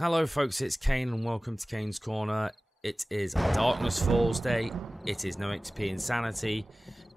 Hello, folks, it's Khaine, and welcome to Khaine's Korner. It is Darkness Falls Day. It is No XP Insanity.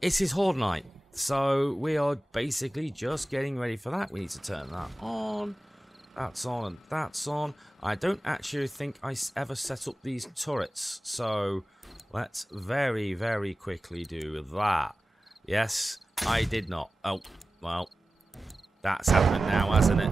It is Horde Night. So, we are basically just getting ready for that. We need to turn that on. That's on and that's on. I don't actually think I ever set up these turrets. So, let's very, very quickly do that. Yes, I did not. Oh, well, that's happened now, hasn't it?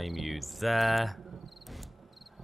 Aim you there.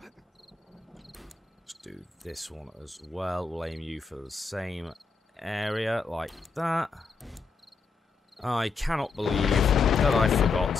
Let's do this one as well. We'll aim you for the same area like that. I cannot believe that I forgot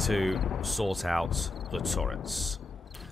to sort out the turrets.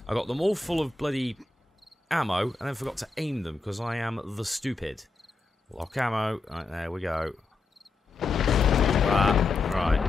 I got them all full of bloody ammo and then forgot to aim them because I am the stupid. Lock ammo. Right, there we go. Right.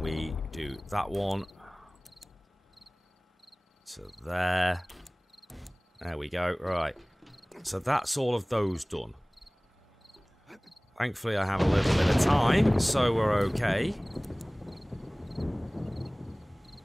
We do that one. To there. There we go. Right. So that's all of those done. Thankfully, I have a little bit of time, so we're okay.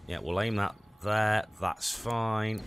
Yeah, we'll aim that there. That's fine.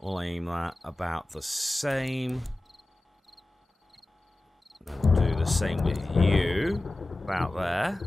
We'll aim that about the same. The same with you. About there.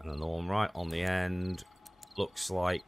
And the one right on the end looks like...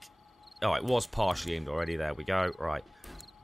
Oh, it was partially aimed already. There we go. Right.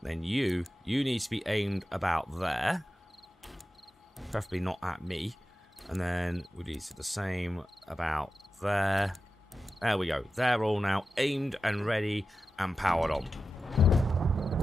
Then you, you need to be aimed about there. Preferably not at me. And then we need to do the same about there. There we go. They're all now aimed and ready and powered on.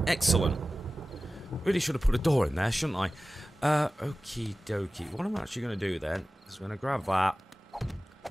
Excellent. Really should have put a door in there, shouldn't I? Uh, okie dokie. What am I'm actually going to do then I'm going to grab that.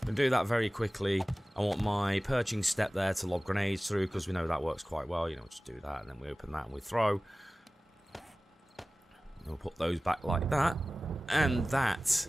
To do that very quickly. I want my perching step there to lob grenades through because we know that works quite well. You know, just do that and then we open that and we throw. we'll put those back like that. And that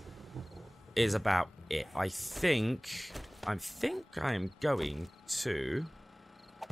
is about it. I think... I think I am going to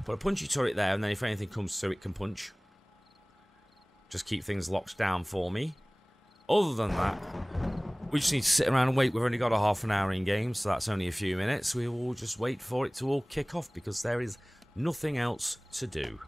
put a punchy turret there and then if anything comes through it can punch. Just keep things locked down for me. Other than that, we just need to sit around and wait. We've only got a half an hour in game, so that's only a few minutes. We will just wait for it to all kick off because there is nothing else to do.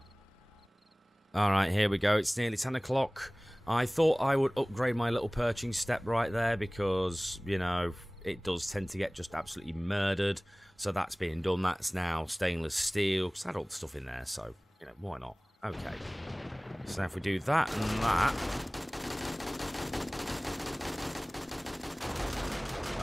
Alright, here we go. It's nearly 10 o'clock. I thought I would upgrade my little perching step right there because, you know, it does tend to get just absolutely murdered. So that's being done. That's now stainless steel. Because I had all the stuff in there, so, you know, why not? Okay. So now if we do that and that,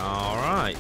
All right.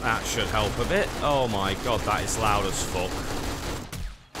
That should help a bit. Oh my god, that is loud as fuck.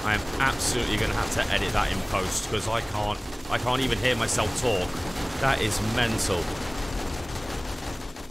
I am absolutely going to have to edit that in post because I can't, I can't even hear myself talk. That is mental.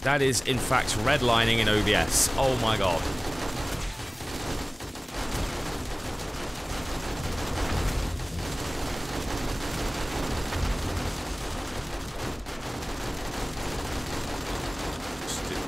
That is, in fact, redlining in OBS. Oh my god.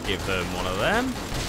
Give them one of them.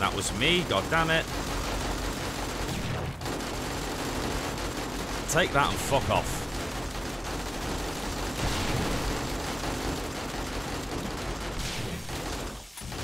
That was me, god damn it. Take that and fuck off.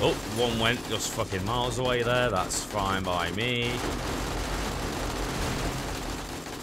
Oh, one went just fucking miles away there. That's fine by me.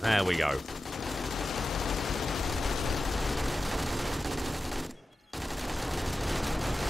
There we go.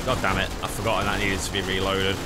God damn it. I've forgotten that needed to be reloaded.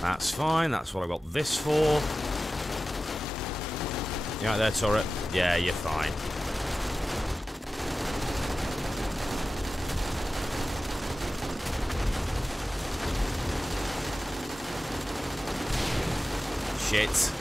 That's fine. That's what I got this for. You right there, turret? Yeah, you're fine. Shit.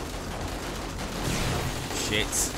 Shit.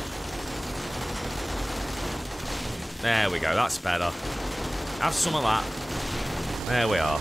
There we go, that's better. Have some of that. There we are.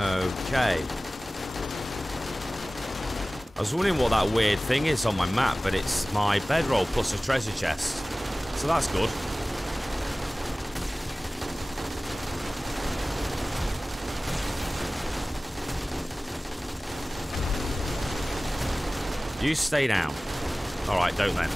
Okay. I was wondering what that weird thing is on my map, but it's my bedroll plus a treasure chest. So that's good. You stay down. Alright, don't then.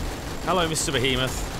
Hello, Mr. Behemoth.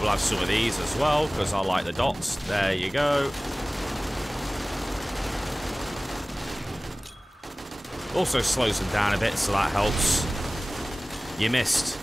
We'll have some of these as well, because I like the dots. There you go. Also slows them down a bit, so that helps. You missed.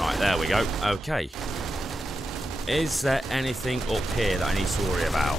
Right, there we go. Okay. Is there anything up here that I need to worry about?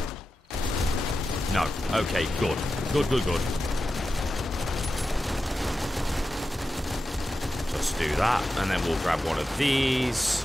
No. Okay, good. Good, good, good. Do that, and then we'll grab one of these.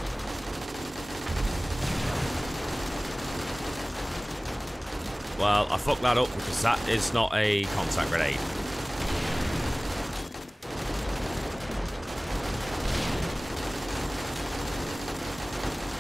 Well, I fucked that up because that is not a contact grenade.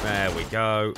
There we go.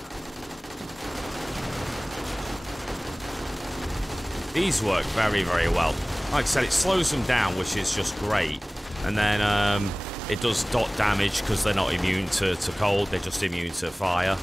These work very, very well. Like I said, it slows them down, which is just great. And then um, it does dot damage because they're not immune to, to cold. They're just immune to fire.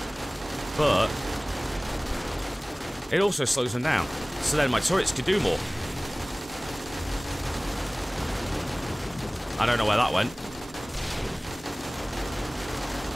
But it also slows them down. So then my turrets could do more. I don't know where that went.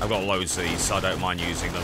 I've got loads of these, so I don't mind using them.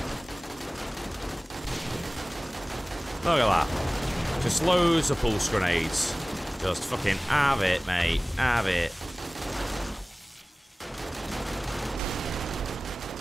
Look at that. Just loads of pulse grenades. Just fucking have it, mate. Have it.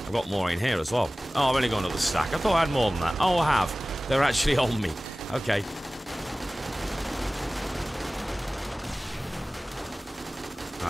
I've got more in here as well. Oh, I've only got another stack. I thought I had more than that. Oh, I have. They're actually on me. Okay.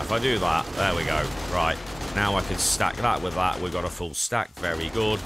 If I do that, there we go. Right. Now I can stack that with that. We've got a full stack. Very good.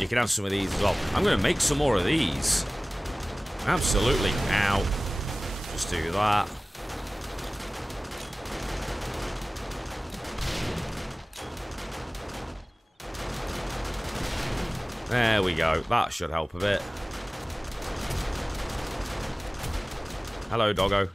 You can have some of these as well. I'm going to make some more of these. Absolutely. Now, just do that. There we go. That should help a bit. Hello, doggo.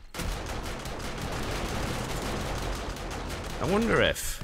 I wonder if...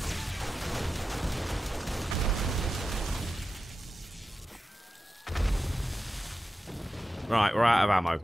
Right, we're out of ammo.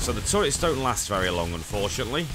So the turrets don't last very long, unfortunately.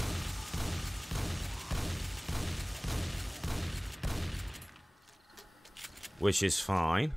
Which is fine.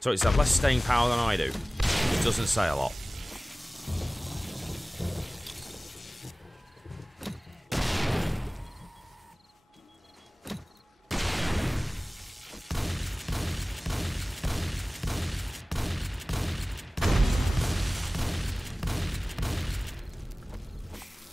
Turrets have less staying power than I do. It doesn't say a lot.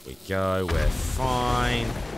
we go, we're fine.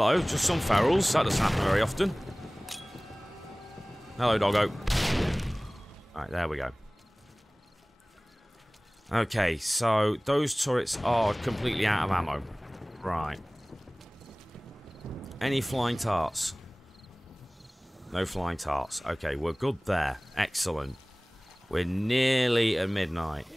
Hello, just some ferals. That doesn't happen very often. Hello, doggo. Alright, there we go. Okay, so those turrets are completely out of ammo. Right. Any flying tarts? No flying tarts. Okay, we're good there. Excellent. We're nearly at midnight.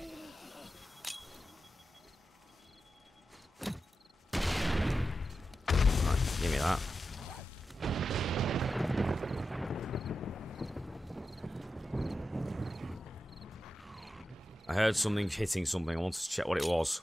Right, give me that. I heard something hitting something. I wanted to check what it was.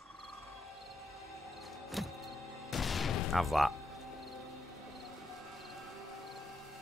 Have that.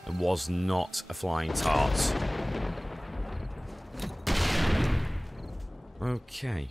It was not a flying tart. Okay.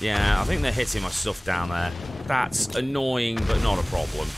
Yeah, I think they're hitting my stuff down there. That's annoying, but not a problem.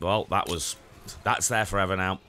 Well, that was... That's there forever now.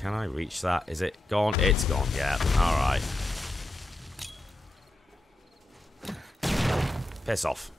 Can I reach that? Is it gone? It's gone, yeah. Alright. Piss off.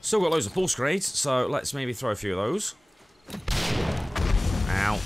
Still got loads of pulse grenades, so let's maybe throw a few of those. Ow.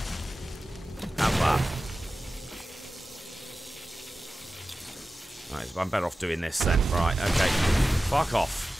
Have that. Right, I'm better off doing this then. Right, okay. Fuck off.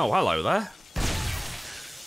Oh, hello there.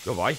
Goodbye.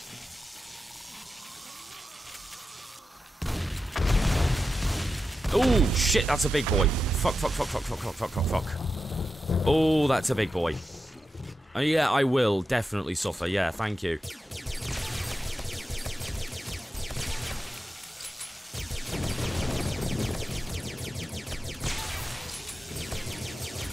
Oh, shit, that's a big boy. Fuck, fuck, fuck, fuck, fuck, fuck, fuck, fuck, fuck. Oh, that's a big boy. Oh, yeah, I will definitely suffer. Yeah, thank you.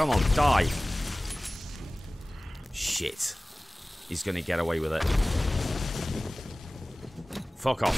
Come on, die. Shit. He's going to get away with it. Fuck off.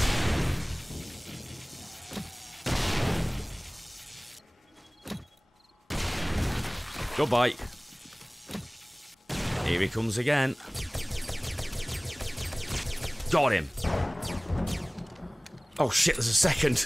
Goodbye. Here he comes again. Got him. Oh shit, there's a second.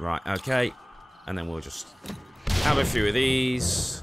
Right, okay. And then we'll just have a few of these.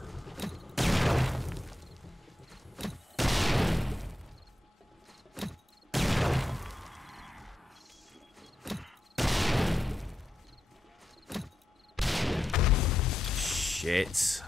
Shit.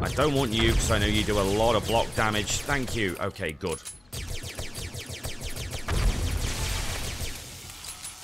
I don't want you because I know you do a lot of block damage. Thank you. Okay, good.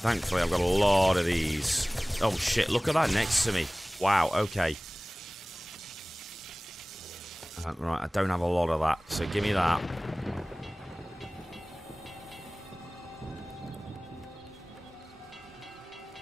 Thankfully, I've got a lot of these. Oh, shit. Look at that next to me. Wow, okay. Uh, right, I don't have a lot of that, so give me that.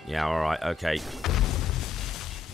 Yeah, alright, okay.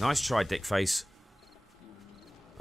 Nice try, Dickface.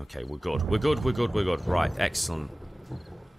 Okay, we're good. We're good, we're good, we're good. Right, excellent.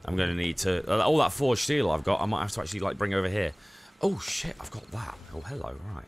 I'm going to need to... Uh, all that forged steel I've got, I might have to actually, like, bring over here. Oh, shit, I've got that. Oh, hello, right.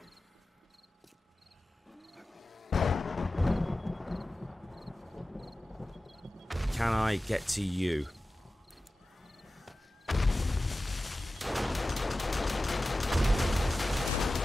Can I get to you?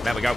There we go.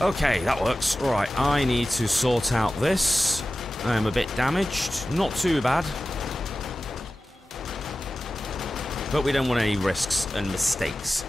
Okay, that works. Right, I need to sort out this. I'm a bit damaged. Not too bad. But we don't want any risks and mistakes.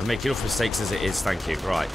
I make enough mistakes as it is, thank you. Right.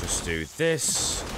Just do this.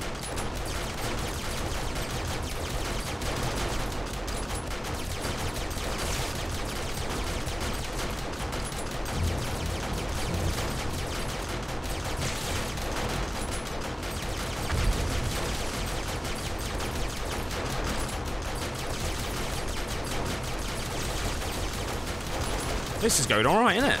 This is going alright, isn't it?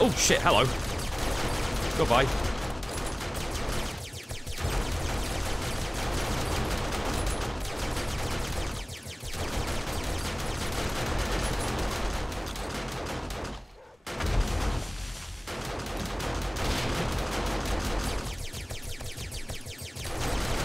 Oh shit, hello. Goodbye.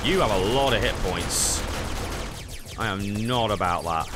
You have a lot of hit points. I am not about that.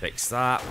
Fix that.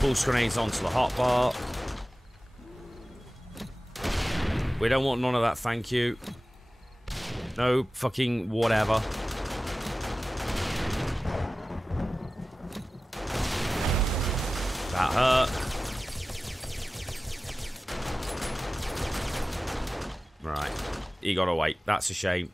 Pulse grenades onto the hotbar. We don't want none of that, thank you. No fucking whatever. He got away. That's a shame.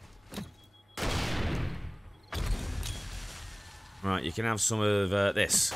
Right, you can have some of uh, this.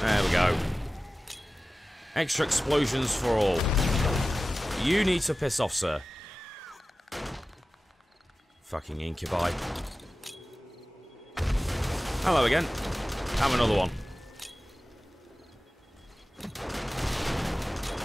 There we go. Extra explosions for all. You need to piss off, sir. Fucking incubi. Hello again. Have another one.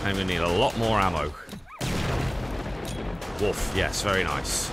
I'm going to need a lot more ammo. Wolf, yes, very nice.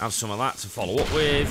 Have some of that to follow up with.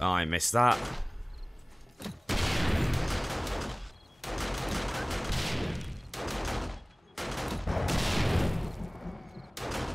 I missed that.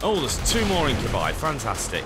Oh, there's two more incubi. Fantastic.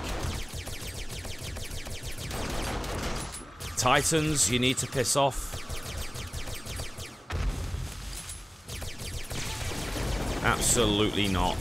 Titans, you need to piss off. Absolutely not.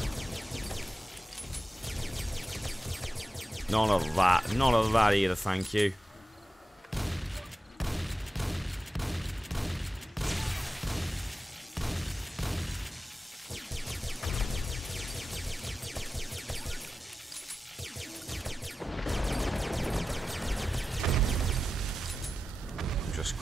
None of that. None of that either, thank you.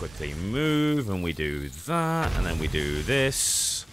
Quickly move, and we do that, and then we do this.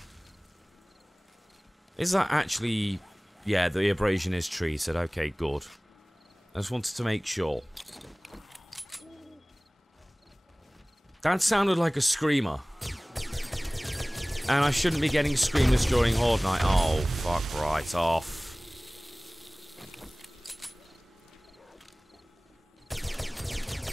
Is that actually... Yeah, the abrasion is treated. Okay, good. I just wanted to make sure. That sounded like a screamer. And I shouldn't be getting screamers during Horde Night. Oh, fuck right off.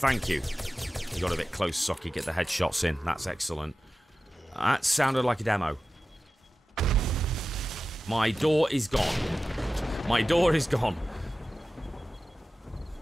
Thank you. You got a bit close, Socky. Get the headshots in. That's excellent. That sounded like a demo. My door is gone. My door is gone.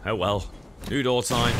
Oh well. New door time.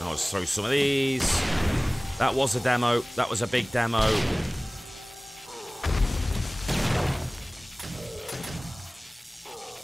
I'll just throw some of these. That was a demo. That was a big demo.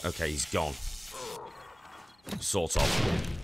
Okay, he's gone. Sort of.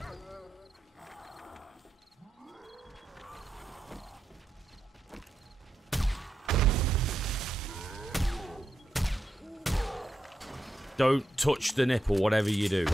Don't touch the nipple, whatever you do.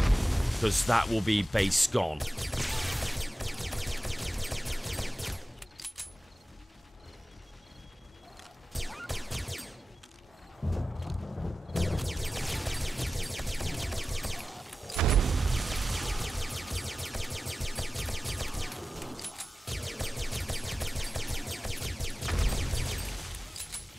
Because that will be base gone.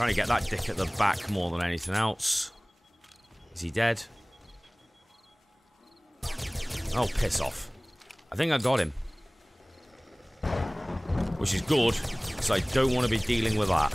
Trying to get that dick at the back more than anything else. Is he dead? Oh, piss off. I think I got him. Which is good, because I don't want to be dealing with that.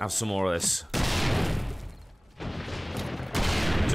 Have some more of this.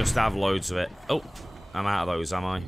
Just have loads of it. Oh, I'm out of those, am I?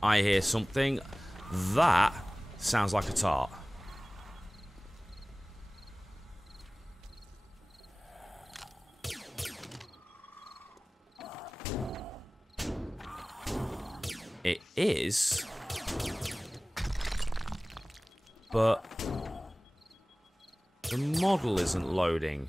I hear something. That sounds like a tart. It is. But the model isn't loading.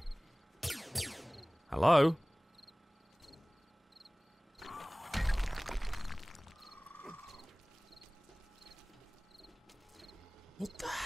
Hello?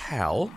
Hell?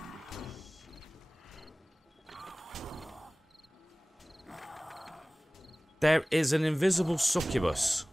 There is an invisible succubus.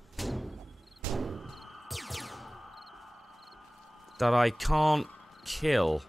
that I can't kill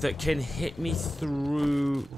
that can hit me through...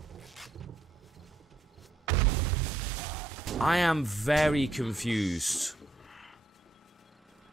I am very confused.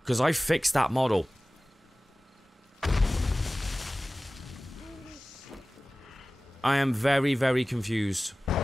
Because I fixed that model. I am very, very confused. I'm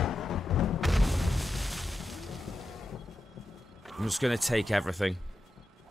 just going to take everything.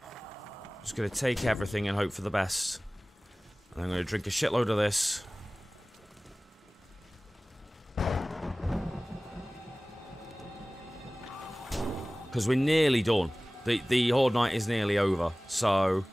I'm Just going to take everything and hope for the best. And I'm going to drink a shitload of this. Because we're nearly done. The, the Horde Night is nearly over, so...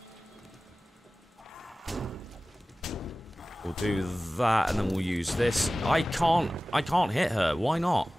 do that, and then we'll use this. I can't, I can't hit her. Why not?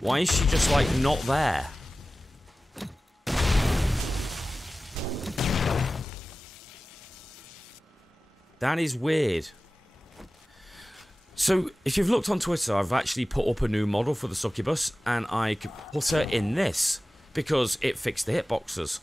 Why is she just, like, not there? That is weird. So, if you've looked on Twitter, I've actually put up a new model for the succubus, and I put her in this, because it fixed the hitboxes.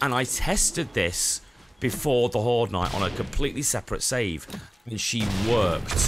And I tested this before the Horde Night on a completely separate save, and she worked.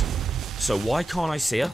So why can't I see her?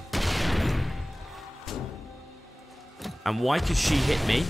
And why could she hit me?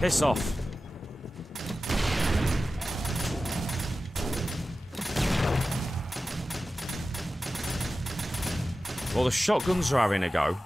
Piss off. Well, the shotguns are having a go.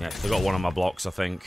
Yeah, they got one of my blocks, I think.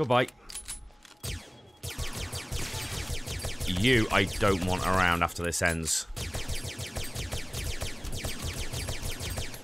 Goodbye. You, I don't want around after this ends.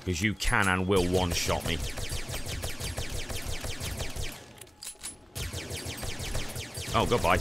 Because you can and will one-shot me. Oh, goodbye.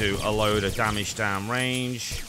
Do a load of damage down range.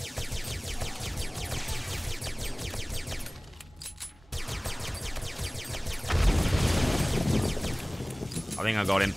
I think I got him.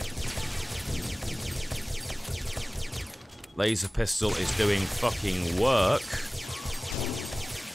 Laser pistol is doing fucking work.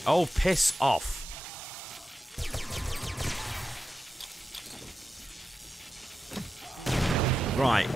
Oh, piss off. Right.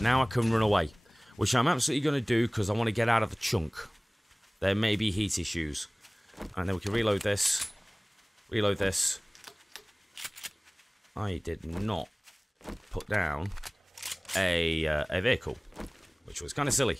Now I can run away. Which I'm absolutely going to do because I want to get out of the chunk. There may be heat issues. And then we can reload this. Reload this. I did not put down a, uh, a vehicle. Which was kind of silly.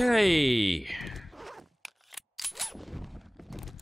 Okay.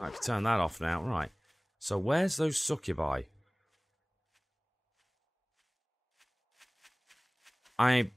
I can turn that off now. Right. So where's those succubi? I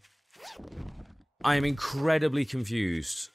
I am incredibly confused.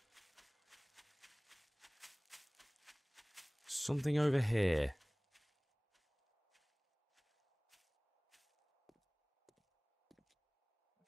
Something over here.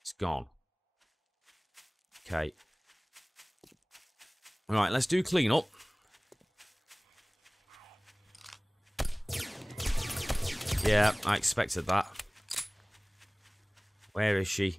It's gone. Okay. Right, let's do clean up. Yeah, I expected that. Where is she?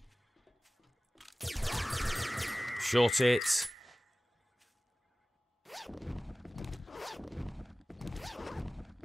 Short it.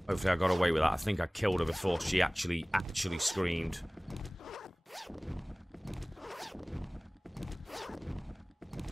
Hopefully I got away with that. I think I killed her before she actually, actually screamed.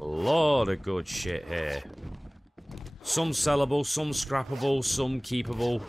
Lot of good shit here. Some sellable, some scrappable, some keepable.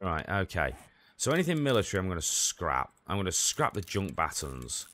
Right, okay. So anything military I'm going to scrap. I'm going to scrap the junk batons.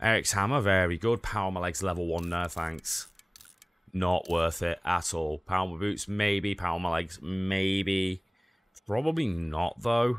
Eric's hammer, very good. Power my legs, level 1, no thanks. Not worth it at all. Power my boots, maybe. Power my legs, maybe. Probably not, though.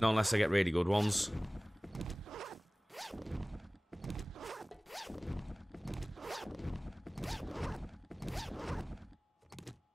Not unless I get really good ones.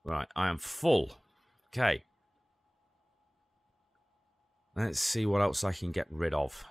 Right, I am full. Okay. Let's see what else I can get rid of.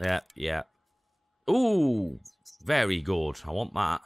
Yeah, yeah. Ooh, very good. I want that.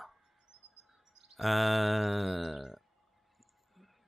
Uh,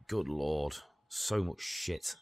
good lord. So much shit.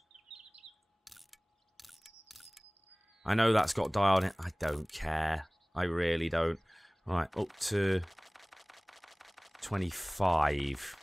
I know that's got dye on it. I don't care. I really don't. Right, up to 25.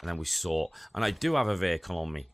And then we sort. And I do have a vehicle on me.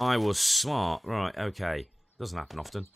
I was smart. Right, okay. Doesn't happen often.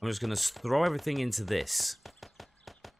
I'm just going to throw everything into this.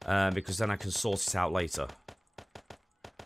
Uh, because then I can sort it out later.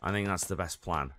I think that's the best plan.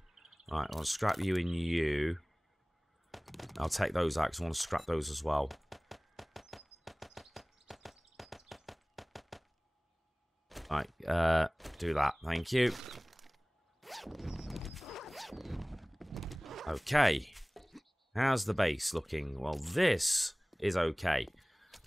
Right, I'll scrap you and you. I'll take those because I want to scrap those as well. Right, uh, do that. Thank you. Okay. How's the base looking? Well, this is okay.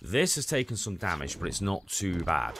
This has taken some damage, but it's not too bad.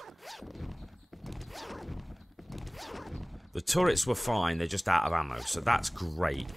The turrets were fine, they're just out of ammo, so that's great.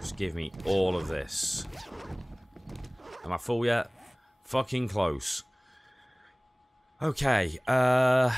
Just give me all of this. Am I full yet? Fucking close. Okay, uh...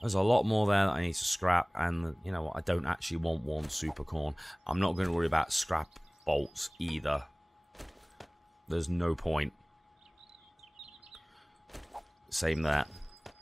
There's a lot more there that I need to scrap, and you know what, I don't actually want one super corn. I'm not going to worry about scrap bolts either. There's no point. Same there.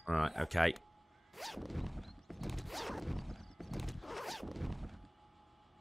Alright, okay.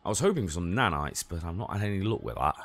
I was hoping for some nanites, but I'm not had any luck with that.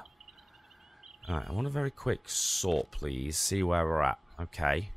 Alright, I want a very quick sort, please. See where we're at. Okay.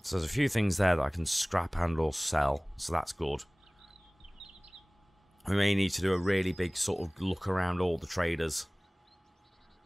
So there's a few things there that I can scrap and or sell. So that's good. We may need to do a really big sort of look around all the traders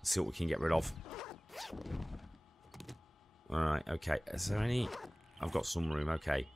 see what we can get rid of. Alright, okay. Is there any... I've got some room, okay.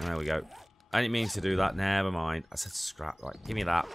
There we go. I didn't mean to do that. Never mind. I said scrap. Right, give me that.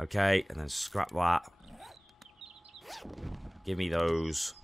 Okay, and then scrap that. Give me those.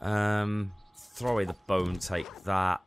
Um, throw away the bone, take that.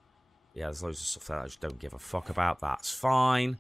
Yeah, there's loads of stuff there I just don't give a fuck about. That's fine.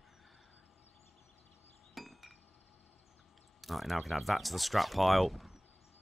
Right, now I can add that to the scrap pile.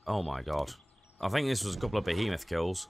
Oh my god. I think this was a couple of behemoth kills.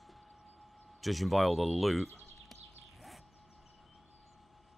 Judging by all the loot.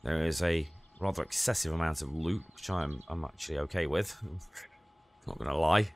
There is a rather excessive amount of loot, which I'm, I'm actually okay with. Not going to lie.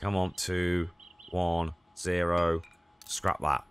Come on, two, one, zero. Scrap that.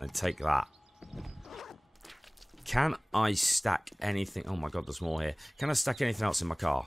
And take that. Can I stack anything? Oh my god, there's more here. Can I stack anything else in my car?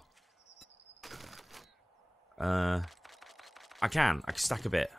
Uh, I can. I can stack a bit.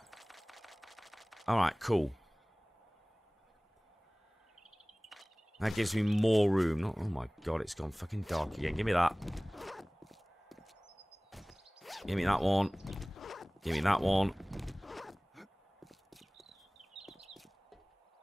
Alright, cool. That gives me more room. Not, oh my god, it's gone fucking dark again. Give me that. Give me that one. Give me that one.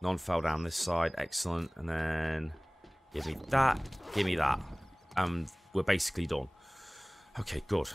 None fell down this side. Excellent. And then give me that. Give me that. And we're basically done. Okay, good.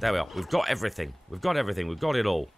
There we are. We've got everything. We've got everything. We've got it all.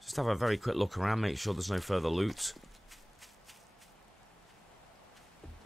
Just have a very quick look around. Make sure there's no further loot.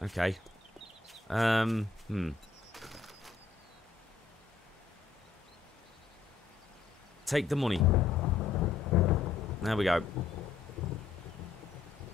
Okay. Um, hmm. Take the money. There we go.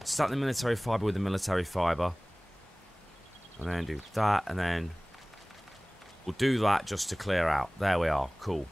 Start the military fibre with the military fibre. And then do that, and then we'll do that just to clear out. There we are. Cool.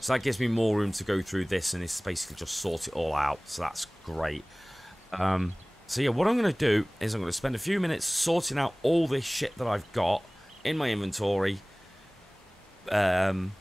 So that gives me more room to go through this, and it's basically just sort it all out. So that's great. Um, so yeah, what I'm going to do is I'm going to spend a few minutes sorting out all this shit that I've got in my inventory. Um,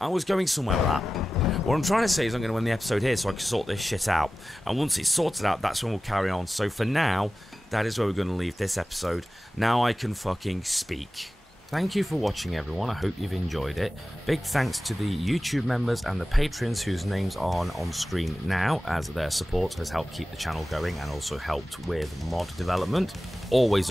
I was going somewhere with that. What I'm trying to say is I'm going to win the episode here so I can sort this shit out. And once it's sorted out, that's when we'll carry on. So for now, that is where we're going to leave this episode. Now I can fucking speak. Thank you for watching everyone, I hope you've enjoyed it. Big thanks to the YouTube members and the patrons whose names are on screen now as their support has helped keep the channel going and also helped with mod development. Always,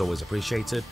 always appreciated.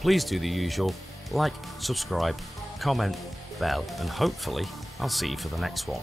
Please do the usual, like, subscribe, comment, bell, and hopefully I'll see you for the next one.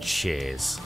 Cheers.